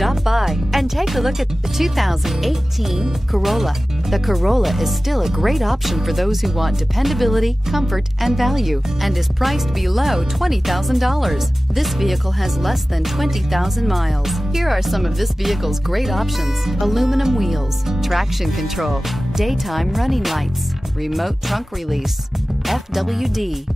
Stop by and take a look at the 2018 Corolla. The Corolla is still a great option for those who want dependability, comfort, and value, and is priced below $20,000. This vehicle has less than 20,000 miles. Here are some of this vehicle's great options. Aluminum wheels, traction control, daytime running lights, remote trunk release, FWD,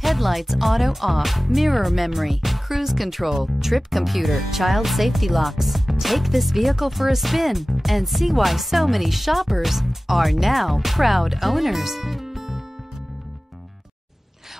headlights auto off, mirror memory, cruise control, trip computer, child safety locks. Take this vehicle for a spin and see why so many shoppers are now proud owners.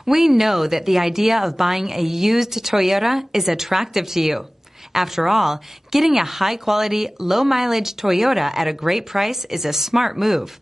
We know that the idea of buying a used Toyota is attractive to you. After all, getting a high quality, low mileage Toyota at a great price is a smart move.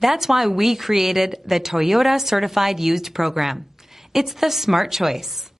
That's why we created the Toyota Certified Used Program. It's the smart choice.